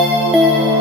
Música